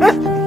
え。